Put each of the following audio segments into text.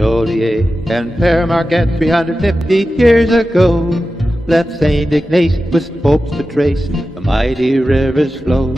Joliet and Pere Marquette 350 years ago left St. Ignace with hopes to trace the mighty river's flow.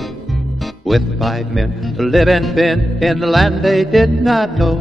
With five men to live and fin in the land they did not know.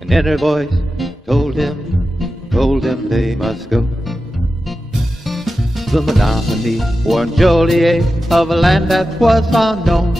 An inner voice told him, told him they must go. The Menominee warned Joliet of a land that was unknown.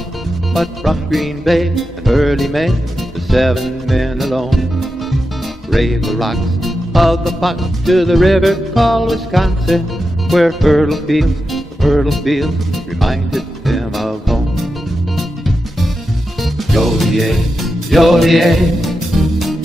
But from Green Bay in early May, the seven men alone brave the rocks of the Fox to the river called Wisconsin, where fertile fields, fertile fields reminded them of home. Joliet, Joliet,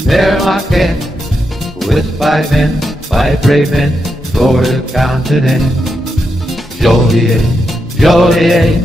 Pere Marquette, with five men, five brave men, for the continent. Joliet, Joliet,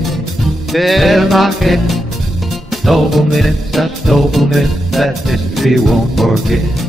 Pere Marquette, noblemen, such noblemen that history won't forget.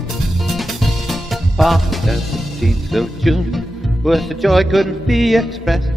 On the 17th of June, was the joy couldn't be expressed.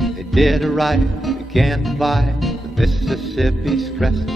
They did arrive, began fly the Mississippi's crest.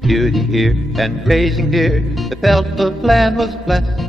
Beauty here and grazing deer, the felt of land was blessed.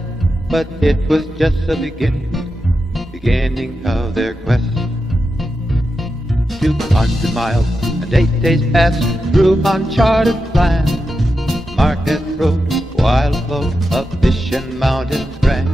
But it was just the beginning, beginning of their quest. Two hundred miles and eight days passed through uncharted land. Marquette Road, wild flow of fish and mountains grand.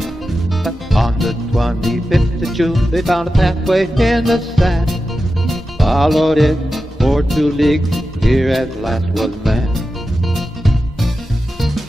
But on the 25th of June, they found a pathway in the sand. Followed it for two leagues, here at last was land.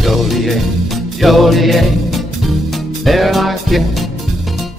Joliet, Joliet, Pere Marquette,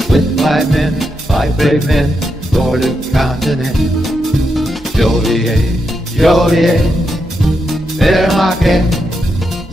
with five men, five brave men, for the continent. Joliet, Joliet, Pere Marquette,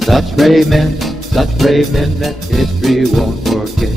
such brave men, such brave men that history won't forget.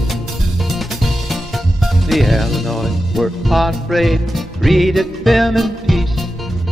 The Illinois were unafraid, greeted them in peace,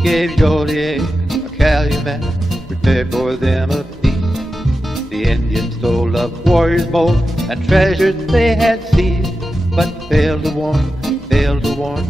gave Joliet a calumet, prepared for them a feast. The Indians told of warriors bold and treasures they had seized, but failed to warn, failed to warn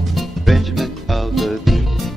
Benjamin of the beast.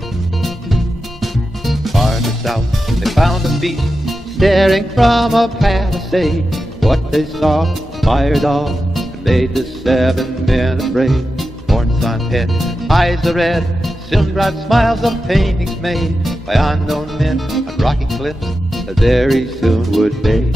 Farther south, they found a beast staring from a palisade. What they saw fired off and made the seven men afraid. Horns on head, eyes are red, soon brought smiles of paintings made by unknown men on rocky cliffs that very soon would fade.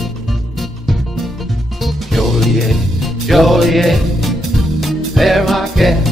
Joliet, Joliet, Pere Marquette,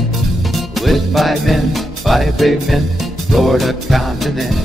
with five men, five brave men, Florida continent.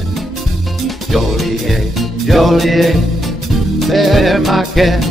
Joliet, Joliet, Pere Marquette,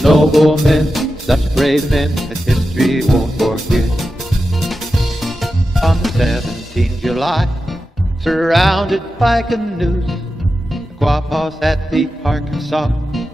noble men, such brave men that history won't forget. On the 17th July, surrounded by canoes, the Quapaws at the Arkansas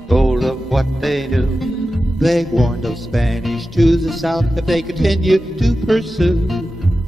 told of what they knew. They warned of Spanish to the south if they continued to pursue.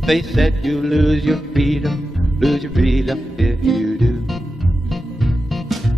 They said you lose your freedom, lose your freedom if you do.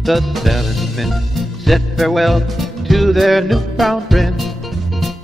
The seven men said farewell to their newfound friend.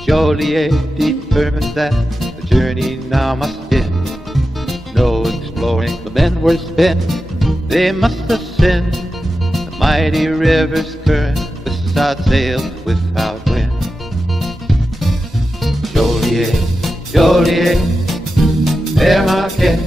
Joliet determined that the journey now must end. No exploring the men were spent, they must ascend the mighty river's current without sail, without wind. Joliet, Joliet, Pere Marquette,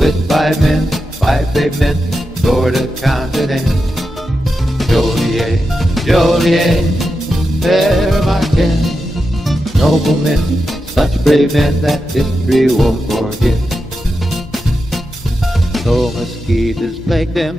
with five men, five brave men, the continent. Joliet, Joliet, Pere Marquette, noble men, such brave men that history won't forget. No mosquitoes plagued them,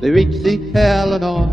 they reached the Illinois.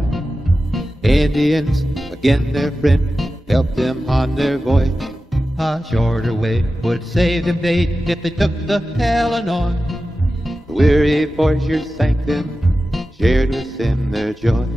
Indians, again their friend, helped them on their voyage. A shorter way would save them date if they took the Illinois. The weary voyagers thanked them, shared with them their joy.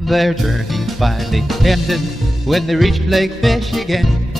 Their journey finally ended when they reached Lake Michigan.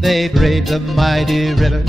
They braved the mighty river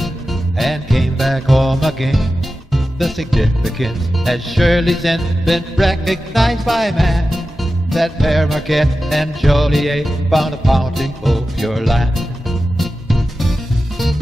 and came back home again. The significance has surely since been recognized by man that Pere Marquette and Joliet found a fountain for pure land.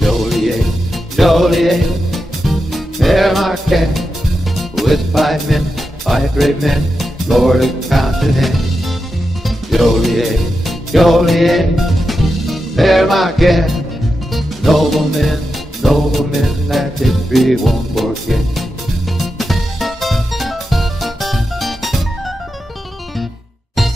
Joliet, Joliet, Pere Marquette, with five men, five great men, Florida continent. Joliet, Joliet, Pere Marquette. Noblemen, noblemen, that everyone for